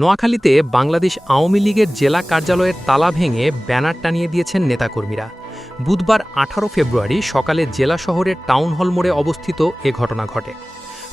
নোয়াখালীতে বাংলাদেশ আওয়ামী লীগের জেলা কার্যালয়ের তালা ভেঙে ব্যানার টানিয়ে দিয়েছেন নেতাকর্মীরা। বুধবার আঠারো ফেব্রুয়ারি সকালে জেলা শহরের টাউন হল মোড়ে অবস্থিত এ ঘটনা ঘটে।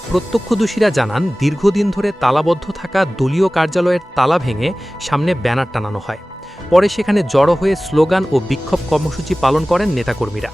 প্রত্যক্ষদর্শীরা জানান, দীর্ঘদিন ধরে তালাবদ্ধ থাকা দলীয় কার্যালয়ের তালা ভেঙে সামনে ব্যানার টানানো হয়। পরে সেখানে জড়ো হয়ে স্লোগান ও বিক্ষোভ কর্মসূচি পালন করেন নেতাকর্মীরা।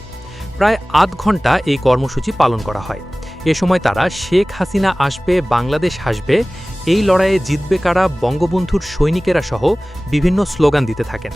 প্রায় আধ ঘণ্টা এই কর্মসূচি পালন করা হয়। এ সময় তারা শেখ হাসিনা আসবে, বাংলাদেশ হাসবে, এই লড়াইয়ে জিতবে কারা বঙ্গবন্ধুর সৈনিকেরা সহ বিভিন্ন স্লোগান দিতে থাকেন।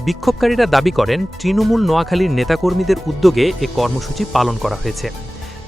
বিক্ষোভকারীরা দাবি করেন, তৃণমূল নোয়াখালীর নেতাকর্মীদের উদ্যোগে এ কর্মসূচি পালন করা হয়েছে।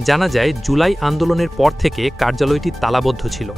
জানা যায়, জুলাই আন্দোলনের পর থেকে কার্যালয়টি তালাবদ্ধ ছিল।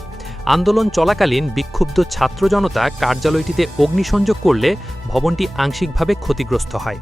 আন্দোলন চলাকালীন বিক্ষুব্ধ ছাত্র জনতা কার্যালয়টিতে অগ্নিসংযোগ করলে ভবনটি আংশিকভাবে ক্ষতিগ্রস্ত হয়।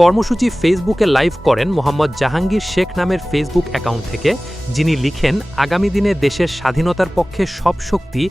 কর্মসূচি ফেসবুকে লাইভ করেন মোহাম্মদ জাহাঙ্গীর শেখ নামের ফেসবুক অ্যাকাউন্ট থেকে, যিনি লিখেন, আগামী দিনে দেশের স্বাধীনতার পক্ষে সব শক্তি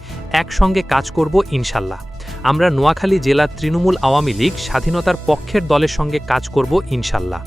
একসঙ্গে কাজ করব ইনশাল্লাহ। আমরা নোয়াখালী জেলা তৃণমূল আওয়ামী লীগ স্বাধীনতার পক্ষের দলের সঙ্গে কাজ করব ইনশাল্লাহ।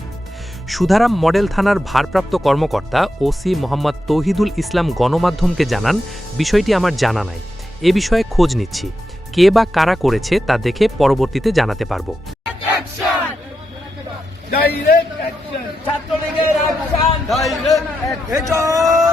সুধারাম মডেল থানার ভারপ্রাপ্ত কর্মকর্তা ওসি মোহাম্মদ তৌহিদুল ইসলাম গণমাধ্যমকে জানান, বিষয়টি আমার জানা নাই। এ বিষয়ে খোঁজ নিচ্ছি। কে বা কারা করেছে তা দেখে পরবর্তীতে জানাতে পারব। ডাইরেক্ট অ্যাকশন ছাত্রলীগের অ্যাকশন ডাইরেক্ট অ্যাকশন